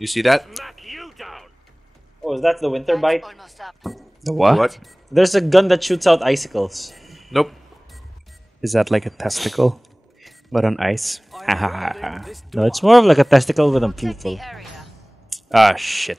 You see that? Oh, is that the winter bite? The what? What? There's a gun that shoots out icicles. Nope. Is that like a testicle? But on ice? Ha ha ha ha. No, it's more of like a testicle with a pupil. Ah, shit.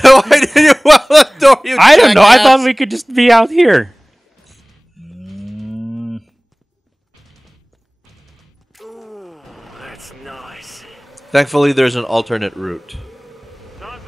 Why did you well the door, you I don't know. I thought we could just be out here. Thankfully, there's an alternate route.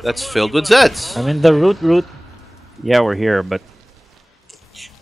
That's filled with Zeds. I mean, the root root. Yeah, we're here, but.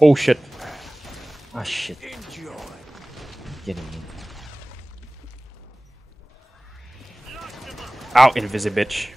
Oh shit. Ah, shit. Getting in. Ow, invisibitch.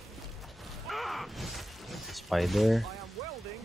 Spider.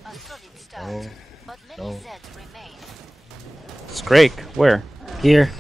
A solid. But many no. Zeds remain. Scrake, where? Here.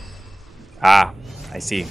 Ah, I see.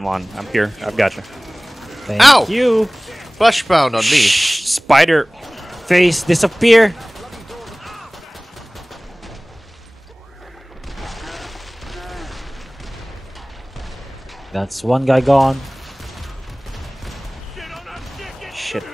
I'm on. I'm here. I've got you. Thank Ow! you. Fleshpound on me. Shh, spider. Face, disappear. That's one guy gone. Shit.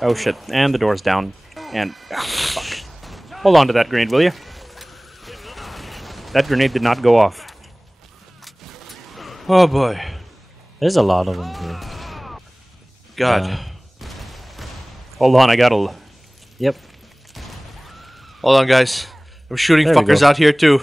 Oh shit. And the door's down. And ah, fuck. Hold on to that grenade, will you? That grenade did not go off. Oh boy. There's a lot of them here. God. Uh, Hold on, I gotta. Yep. Hold on, guys. I'm shooting There fuckers out here too.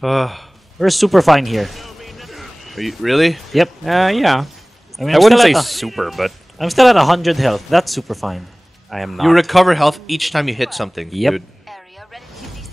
Uh, We're super fine here. are you, really? Yep. Uh, yeah. I mean, I wouldn't say a- super, but I'm still at 100 health. That's super fine. I am not. You recover health each time you hit something. Yep. Dude. Area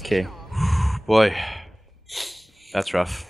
Okay. Boy. That's rough.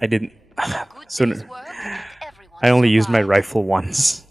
I didn't. Good So day's n- work and everyone I only used my rifle once.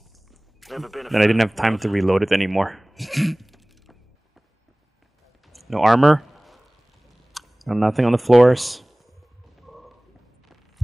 Then I didn't have time to reload it anymore. no armor. No nothing on the floors.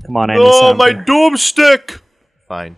Come on, Andy Oh, my Samberg. doomstick! Fine.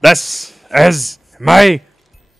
This is my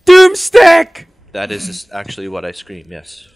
doomstick. That is actually what I scream, yes.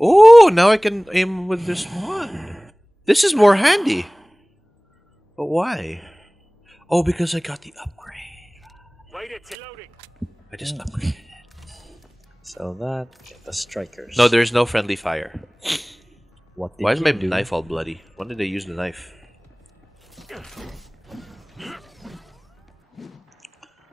Oh, now I can aim with this one. This is more handy. But why? Oh, because I got the upgrade. I just hmm. upgraded. It. So that the strikers. No, there's no friendly fire. What did Why is my do? knife all bloody? When did they use the knife?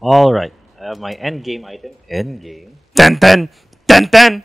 All right. I have my end game item. End game. Ten ten ten ten.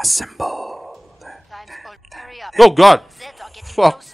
Assemble. Time to hurry up. Oh god! Zeds are Fuck.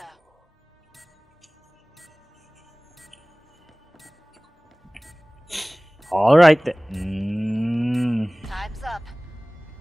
All right. then. Mm. Time's up.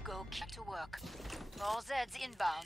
Go get to work. More Zeds inbound.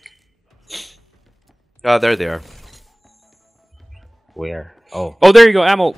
Ah, there they are. Where? Oh. Oh, there you go, ammo.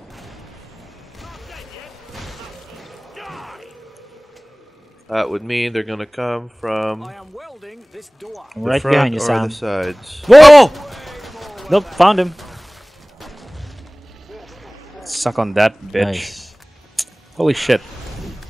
That would mean they're gonna come from I am this door. The right front behind you, or Sam. the sides. Whoa! Nope, found him. Suck on that, bitch. Nice. Holy shit.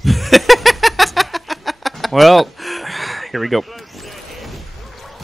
well, here we go.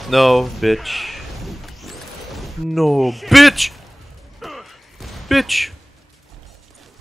No, bitch. No, bitch! Bitch!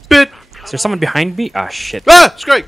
Bit! Is there someone behind me? Ah, shit. Ah! Strike!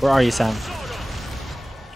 Where are you, Sam?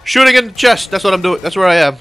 Shooting in the chest. That's what I'm doing. That's where I am.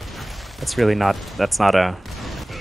That's really not. That's not a.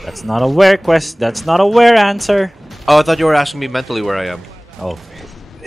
That's not a where quest. That's not a where answer. Oh, I thought you were asking me mentally where I am. Oh,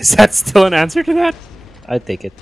Is that still an answer to that? I take it.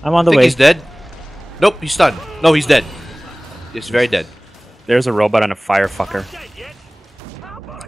I'm on the think way. he's dead. Nope, he's stunned. No, he's dead. He's very dead. There's a robot and a firefucker.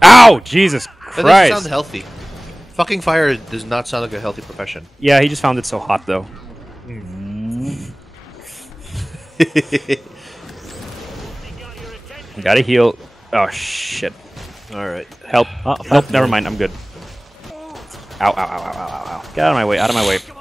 Ow! Jesus Christ! That doesn't sound healthy. Fucking fire does not sound like a healthy profession. Yeah, he just found it so hot though. Gotta heal. Oh shit! Alright. Help! Oh, Help! fuck Never mind. I'm good. Ow! Ow! Ow! Ow! Ow! Ow! Get out of my way! Out of my way! Pick it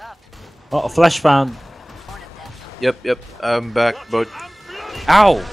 up. Oh, flesh pound. One of them. Yep, yep. I'm back, but Ow!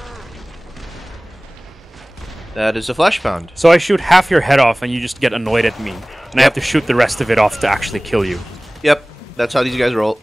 that is a flesh pound. So I shoot half your head off, and you just get annoyed at me, and I have to shoot the rest of it off to actually kill you. Yep, that's how these guys roll.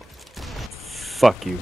Fuck you.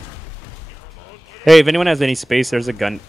Hey, if anyone has any space, there's a gun.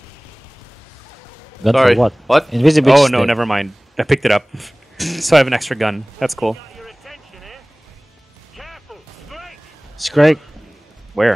Gun Sorry. for what? What? Invisibility. Oh no, never mind. I picked it up. So I have an extra gun. That's cool. Your attention here. Careful, straight. Scrake. Where?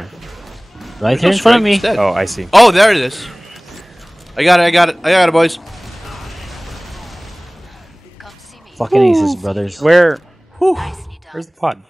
Right There's here no in front of me. dead. Oh, I see. Oh, there it is. I got it. I got it. I got it, boys. Come see me. Fucking aces, brothers. Where? Nicely done. Where's the pod?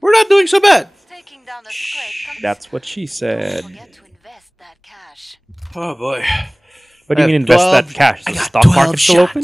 We're not doing so bad. Taking down the Scrake comes That's what she said. Forget to invest that cash. Oh boy. What do you mean invest 12 that cash? Is the stock 12 market still open?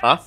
Huh?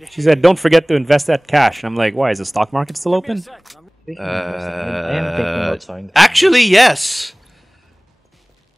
She said, "Don't forget to invest that cash." And I'm like, "Why is the stock market still open?" I am thinking Uh, actually, yes.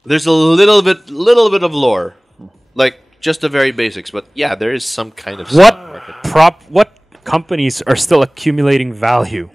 There's a little bit, little bit of lore, like just the very basics. But yeah, there is some kind of stock What market. prop? What companies are still accumulating value?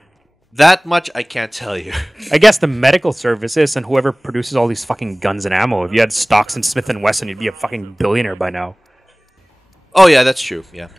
That much I can't tell you. I guess the medical services and whoever produces all these fucking guns and ammo. If you had stocks in Smith and Wesson, you'd be a fucking billionaire by now. Oh yeah, that's true. Yeah.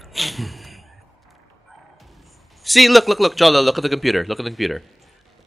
See, look, look, look, Cholo, look at the computer. Look at the computer.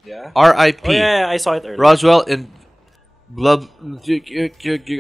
Yeah. R.I.P. Oh yeah, I saw it earlier. Roswell and Blood. I'm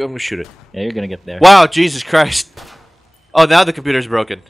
gonna shoot it. Yeah, you're gonna get there. Wow, Jesus Christ. Oh, now the computer's broken.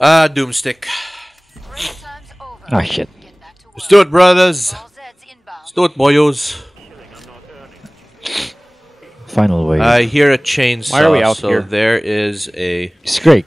I'm about to Ah, Doomstick. Break time's over. Shit. Get back to work. Let's do it, brothers. All Zeds. Let's do it, boyos. Final wave. I hear a chainsaw. Why are we out so here? there is a Scrake.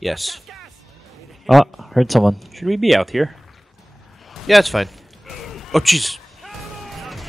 yes. Oh, heard someone. Should we be out here? Yeah, it's fine. Oh, jeez.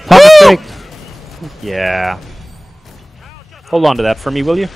Pop a Scrake. Yeah. Hold on to that for me, will you?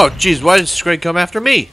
Oh, jeez. Why did Scrake come after me?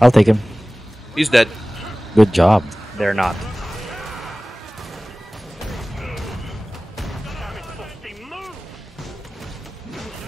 I'll take him. He's dead. Good job. They're not.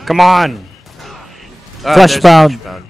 Come on! Ah, Flesh there's bound. Flesh pound.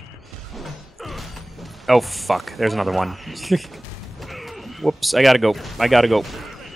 Oh fuck! There's another one. Whoops! I gotta go. I gotta go.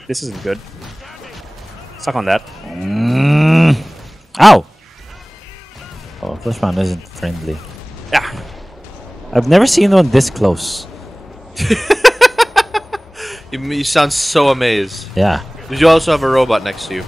This isn't good. Suck on that. Ow. Oh, Fleshman isn't friendly. Yeah. I've never seen one this close. You, you sound so amazed. Yeah. Did you also have a robot next to you?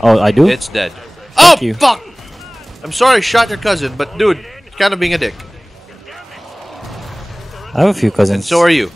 Oh, I do. It's dead. oh, you. fuck! I'm sorry I shot your cousin, but dude, you're kind of being a dick. I have a few cousins. And so are you.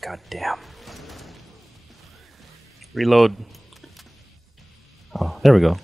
God damn. Reload. Oh, there we go.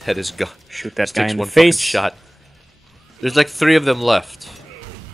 His head is gone. Shoot that guy in the one fucking face. shot. There's like three of them left.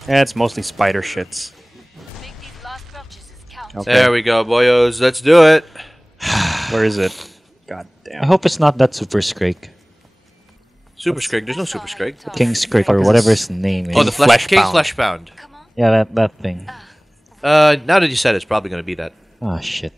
Yeah, it's mostly spider shits. Make these last purchases count. Okay. There we go, boyos. Let's do it. Where is it? God damn. I hope it's not that Super Scrake. Super Scrake. There's no Super Scrake. King Scrake or whatever his name is. Oh, the flesh, Fleshpound. King Fleshpound. Yeah, that, that thing. Uh, now that you said it, it's probably gonna be that. Ah, shit.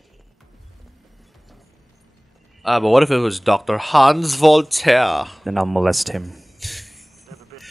Ah, but what if it was Dr. Hans Volter? Then I'll molest him.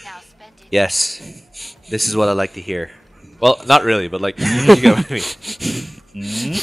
Now spend it. Yes. This is what I like to hear. Well, not really, but like, you get what I mean.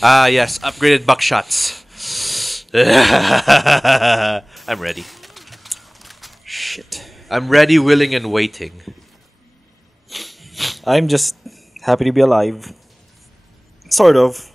Ah, yes, upgraded buckshots. I'm ready. Shit. I'm ready, willing, and waiting. I'm just happy to be alive. Sort of.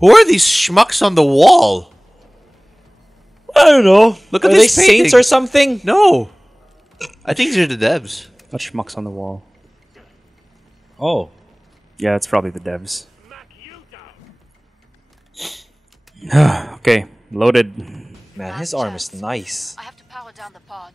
Who are these schmucks on the wall? I don't know. Look at Are this they saints or something? No. I think these are the devs. What schmucks on the wall? Oh. Yeah, it's probably the devs. okay, loaded. Man, his arm is nice. I have to power down the pod.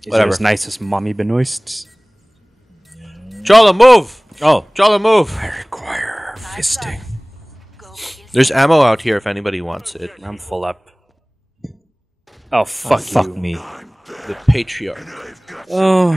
Is Whatever. it as nice as mommy benoist? Jala, move! Oh. Jala, move! I require fisting. There's ammo out here if anybody wants it. I'm full up. Oh fuck oh, Fuck you. me. The patriarch. Oh.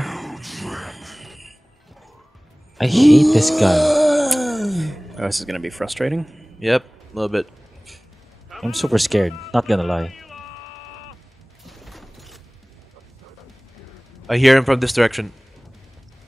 I hate this guy. oh, this is gonna be frustrating. Yep, a little bit. I'm super scared. Not gonna lie. I hear him from this direction.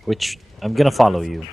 Which I'm gonna follow you.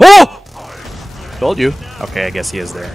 Oh! Told you. Okay, I guess he is there.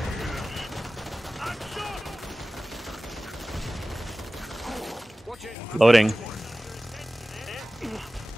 Loading.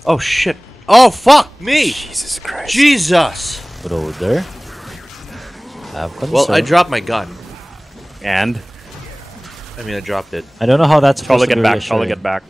Oh shit. Oh fuck me. Jesus Christ. Jesus. Brother. Have concern. Well, I dropped my gun. And I mean, I dropped it. I don't know how that's supposed Cholo, to get back. Cholo, reassuring. get back.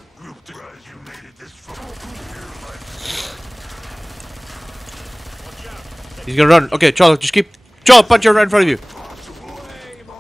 He's gonna run. Okay, Charlie, just keep. Charlie, punch her right in front of you.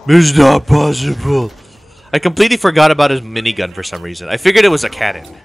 It's not possible. I completely forgot about his minigun for some reason. I figured it was a cannon.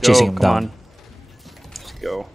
Chasing Go, him down. on. Let's go.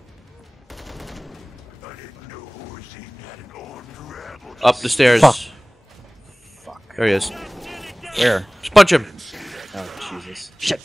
Up the stairs. Fuck. There he is. Where? Just punch him. Oh, Jesus. Shit.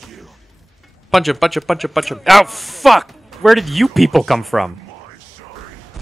Punch him, punch him, punch him, punch him. Oh, fuck! Where did you people come from?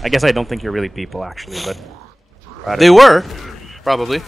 I guess I don't think you're really people, actually, but... They know. were. Probably.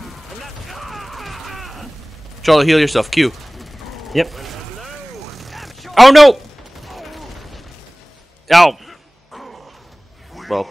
Charlie, heal yourself. Q. Yep. Oh, no! Oh! Well.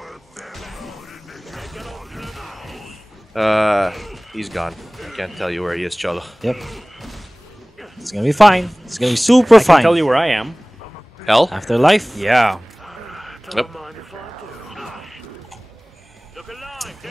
Uh, he's gone. I can't tell you where he is, Cholo. Yep. It's gonna be fine. It's gonna be super I can fine. tell you where I am. Hell? Afterlife. Yeah. Yep.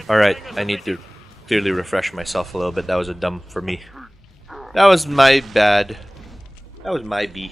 Alright, I need to clearly refresh myself a little bit. That was a dumb for me. That was my bad. That was my B.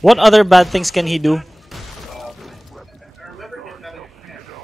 What other bad things can he do?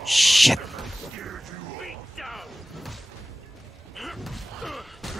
Shit.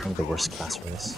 I'm the worst class for this.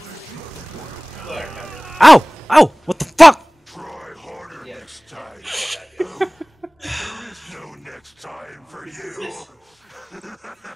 Ow! Ow! What the fuck?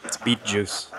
It's beet juice.